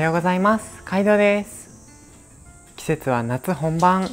はようございます。カイドです。季節は夏本番。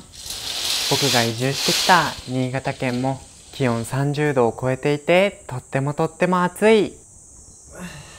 僕が移住してきた新潟県も気温30度を超えていてとってもとっても暑い。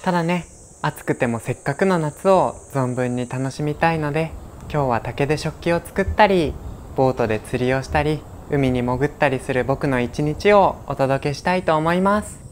ただね暑くてもせっかくの夏を存分に楽しみたいので今日は竹で食器を作ったりボートで釣りをしたり海に潜ったりする僕の一日をお届けしたいと思います。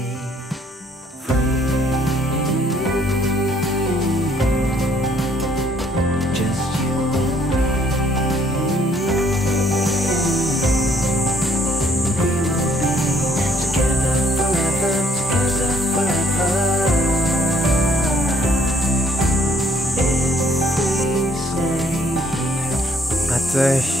say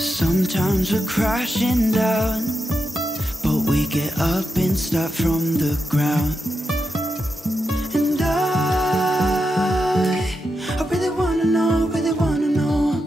Sometimes we're crashing down, but we get up and start from the ground. And I, I really wanna know, really wanna know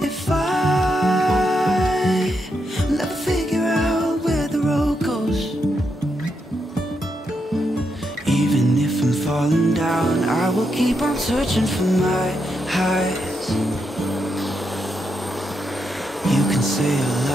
if I will ever figure out where the road goes. Even if I'm falling down, I will keep on searching for my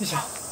よいしょ。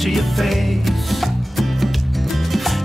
To your face.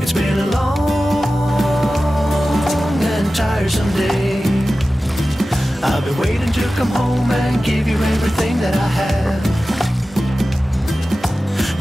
It's been a long and tiresome day. I've been waiting to come home and give you everything that I have.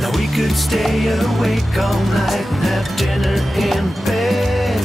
Now we could stay awake all night and have dinner in bed.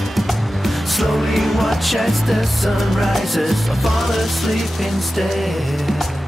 Slowly watch as the sun rises or fall asleep instead. "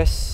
よ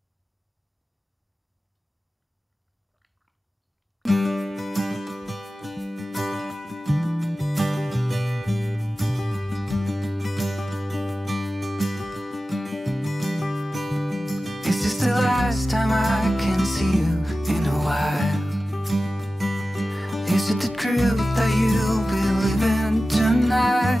crib that you'll be living tonight.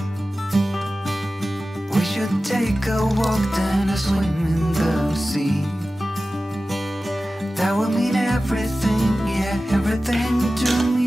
We should take a walk and a swim in the sea. That would mean everything, yeah, everything to me.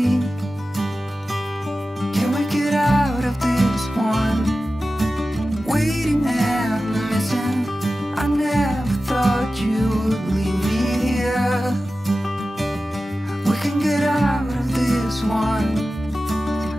one.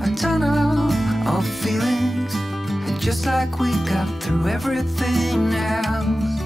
A tunnel of feelings. Just like we got through everything else.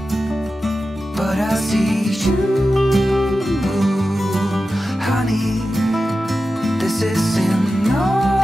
But I see you, honey. This isn't all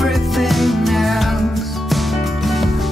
everything else.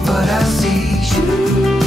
But I see you.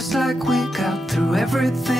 just like we got through everything.